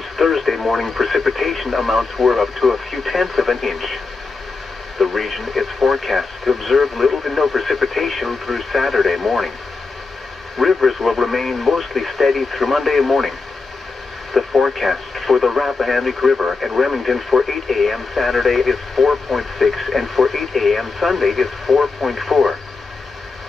since Thursday morning precipitation amounts were up to a few tenths of an inch. The region is forecast to observe little to no precipitation through Saturday morning. Rivers will remain mostly steady through Monday morning. The forecast for the Rappahannock River at Remington for 8 a.m. Saturday is 4.6 and for 8 a.m. Sunday is 4.4.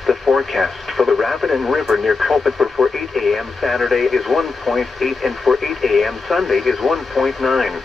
The forecast for the Rapidan River near Culpeper for 8 a.m. Saturday is 1.8 and for 8 a.m. Sunday is 1.9.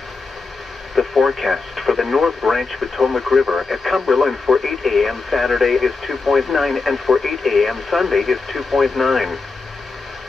The forecast for the North Branch Potomac River at Cumberland for 8 a.m. Saturday is 2.9 and for 8 a.m. Sunday is 2.9.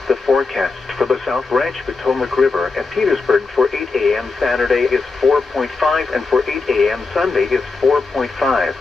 The forecast for the South Branch Potomac River at Petersburg for 8 a.m. Saturday is 4.5 and for 8 a.m. Sunday is 4.5.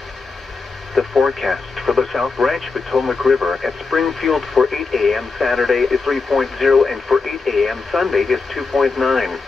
The forecast for the South Branch Potomac River at Springfield for 8 a.m. Saturday is 3.0 and for 8 a.m. Sunday is 2.9.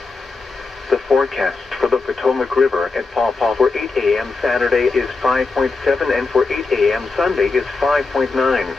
The forecast for the Potomac River at Paw Paw for 8 a.m. Saturday is 5.7 and for 8 a.m. Sunday is 5.9.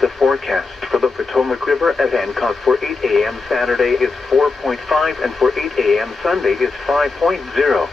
The forecast for the Potomac River at Hancock for 8 a.m. Saturday is 4.5 and for 8 a.m. Sunday is 5.0.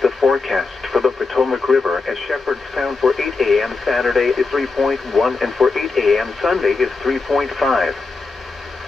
The forecast for the Potomac River at Shepherdstown for 8 a.m. Saturday is 3.1 and for 8 a.m. Sunday is 3.5.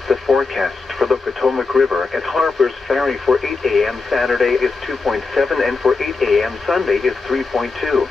The forecast for the Potomac River at Harpers Ferry for 8 a.m. Saturday is 2.7 and for 8 a.m. Sunday is 3.2.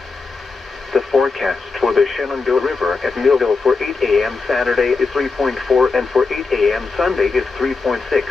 The forecast for the Shenandoah River at Millville for 8 a.m. Saturday is 3.4 and for 8 a.m. Sunday is 3.6.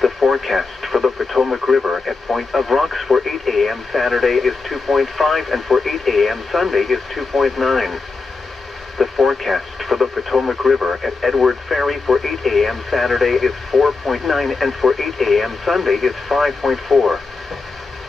The forecast for the Potomac River at Point of Rocks for 8 a.m. Saturday is 2.5 and for 8 a.m. Sunday is 2.9. The forecast for the Potomac River at Edward Ferry for 8 a.m. Saturday is 4.9 and for 8 a.m. Sunday is 5.4.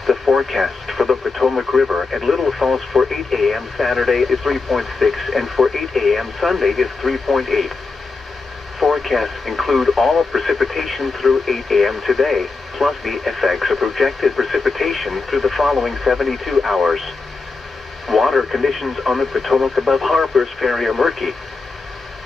The forecast for the Potomac River at Little Falls for 8 a.m. Saturday is 3.6 and for 8 a.m. Sunday is 3.8. Forecasts include all precipitation through 8 a.m. today, plus the effects of projected precipitation through the following 72 hours. Water conditions on the Potomac above Harpers Ferry are murky.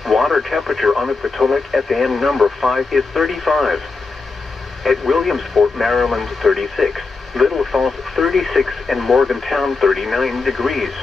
Water temperature on the Potomac at dam number 5 is 35. At Williamsport, Maryland, 36. Little Falls, 36 and Morgantown, 39 degrees.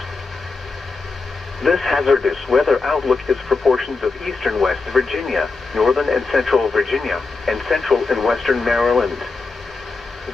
This hazardous weather outlook is for portions of eastern West Virginia, northern and central Virginia, and central and western Maryland.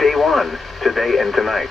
Day 1, today and tonight.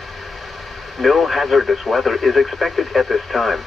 No hazardous weather is expected at this time.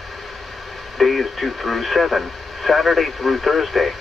Days 2 through 7, Saturday through Thursday.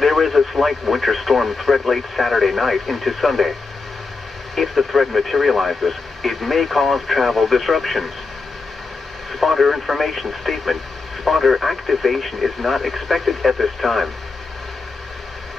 There is a slight winter storm threat late Saturday night into Sunday. If the threat materializes, it may cause travel disruptions. Spotter information statement. Spotter activation is not expected at this time.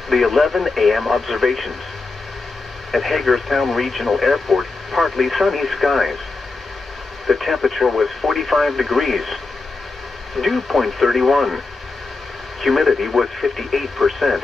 The 11 a.m. observations. At Hagerstown Regional Airport, partly sunny skies. The temperature was 45 degrees. Dew point 31. Humidity was 58%.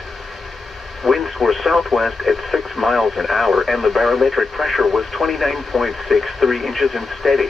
Winds were southwest at 6 miles an hour and the barometric pressure was 29.63 inches and steady.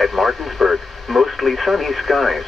At Martinsburg, mostly sunny skies.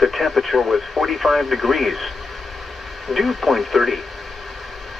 The temperature was 45 degrees. Dew point 30.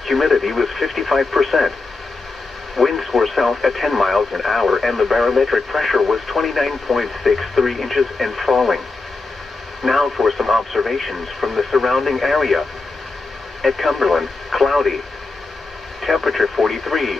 Humidity was 55%. Winds were south at 10 miles an hour and the barometric pressure was 29.63 inches and falling. Now for some observations from the surrounding area. At Cumberland, cloudy. Temperature 43.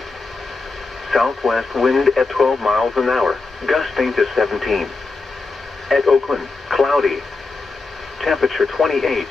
Southwest wind at 12 miles an hour, gusting to 17. At Oakland, cloudy. Temperature 28.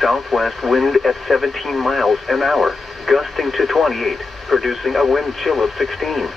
Southwest wind at 17 miles an hour, gusting to 28, producing a wind chill of 16.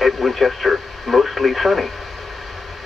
At Winchester, mostly sunny.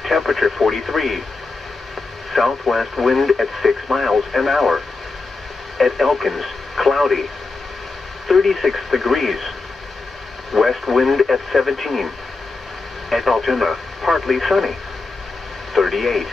Temperature 43. Southwest wind at 6 miles an hour. At Elkins, cloudy. 36 degrees. West wind at 17. At Altoona, partly sunny. 38.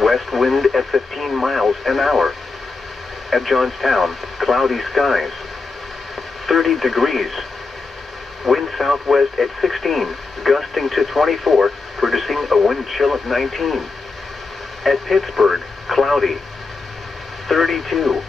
West wind at 15 miles an hour. At Johnstown, cloudy skies. 30 degrees. Wind southwest at 16, gusting to 24, producing a wind chill of 19. At Pittsburgh, cloudy. 32.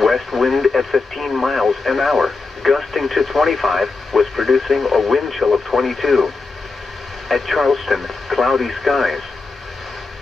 West wind at 15 miles an hour, gusting to 25, was producing a wind chill of 22. At Charleston, cloudy skies.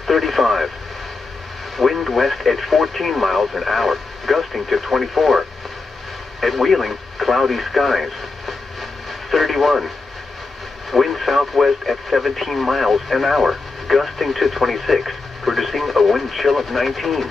35. Wind west at 14 miles an hour, gusting to 24. At Wheeling, cloudy skies. 31. Wind southwest at 17 miles an hour, gusting to 26, producing a wind chill of 19.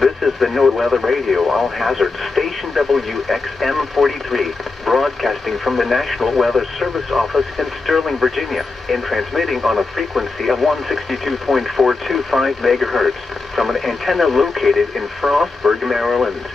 This is the NOAA Weather Radio All Hazard Station WXM43, broadcasting from the National Weather Service Office in Sterling, Virginia, and transmitting on a frequency of 162.425 megahertz from an antenna located in Frostburg, Maryland.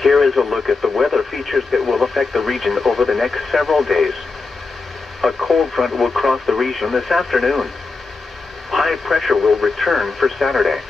Here is a look at the weather features that will affect the region over the next several days. A cold front will cross the region this afternoon. High pressure will return for Saturday.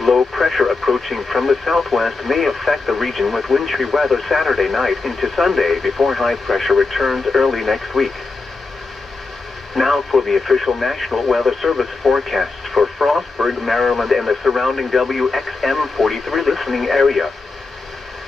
Low pressure approaching from the southwest may affect the region with wintry weather Saturday night into Sunday before high pressure returns early next week. Now for the official National Weather Service forecast for Frostburg, Maryland and the surrounding WXM43 listening area.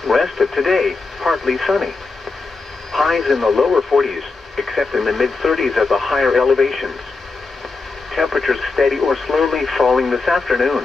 Rest of today, partly sunny. Highs in the lower 40s, except in the mid-30s at the higher elevations. Temperatures steady or slowly falling this afternoon.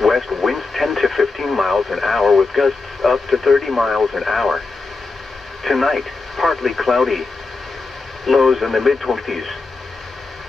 West winds 10 to 15 miles an hour with gusts up to 30 miles an hour. Tonight, partly cloudy. Lows in the mid-20s.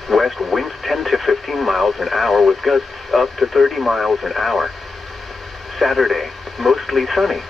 West winds 10 to 15 miles an hour with gusts up to 30 miles an hour. Saturday, mostly sunny.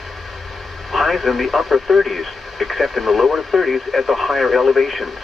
Highs in the upper 30s, except in the lower 30s at the higher elevations.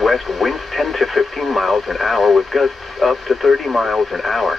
West winds 10 to 15 miles an hour with gusts up to 30 miles an hour.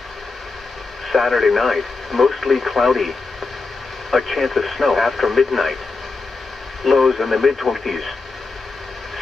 Saturday night, mostly cloudy. A chance of snow after midnight. Lows in the mid-20s.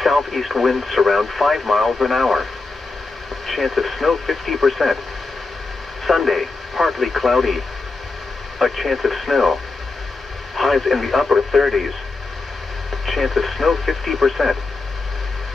Southeast winds around 5 miles an hour. Chance of snow 50%. Sunday, partly cloudy. A chance of snow. Highs in the upper 30s. Chance of snow 50%.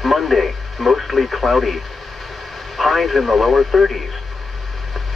Monday, mostly cloudy. Highs in the lower 30s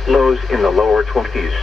lows in the lower 20s.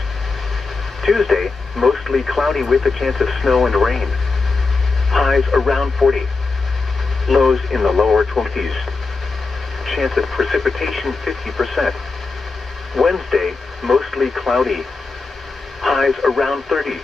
Tuesday, mostly cloudy with a chance of snow and rain. Highs around 40. Lows in the lower 20s. Chance of precipitation 50%. Wednesday, mostly cloudy. Highs around 30.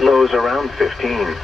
Lows around 15.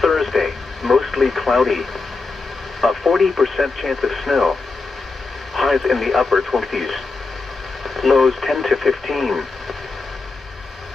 Thursday, mostly cloudy. A 40% chance of snow. Highs in the upper 20s lows 10 to 15.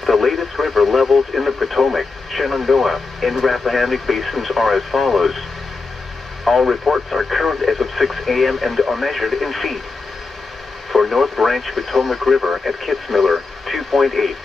The latest river levels in the Potomac, Shenandoah, and Rappahannock basins are as follows. All reports are current as of 6 a.m. and are measured in feet. For North Branch Potomac River at Kitzmiller, 2.8.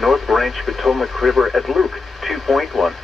North Branch Potomac River at Luke, 2.1.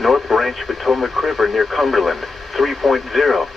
North Branch Potomac River near Cumberland, 3.0.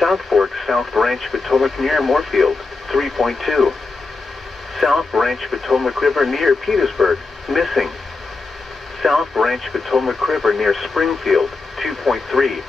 South Fork South Branch Potomac near Moorefield, 3.2. South Branch Potomac River near Petersburg, missing. South Branch Potomac River near Springfield, 2.3.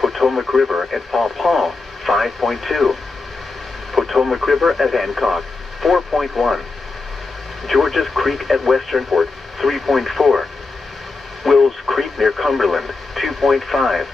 Potomac River at Paw Paw, 5.2. Potomac River at Hancock, 4.1. Georges Creek at Westernport, 3.4. Wills Creek near Cumberland, 2.5.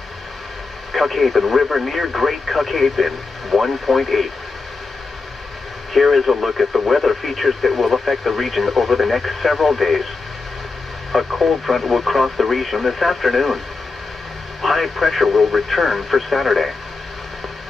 Cacapon River near Great Cacapon, 1.8. Here is a look at the weather features that will affect the region over the next several days. A cold front will cross the region this afternoon. High pressure will return for Saturday.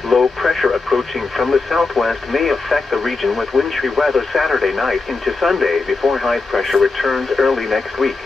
Low pressure approaching from the southwest may affect the region with wintry weather Saturday night into Sunday before high pressure returns early next week.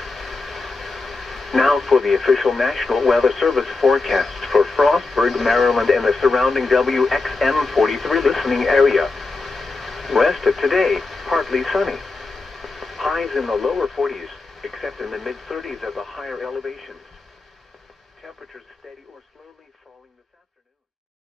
Now for the official National Weather Service forecast for Frostburg, Maryland and the surrounding WXM43 listening area. West of today, partly sunny. Highs in the lower 40s, except in the mid-30s at the higher elevations. Temperatures steady or slowly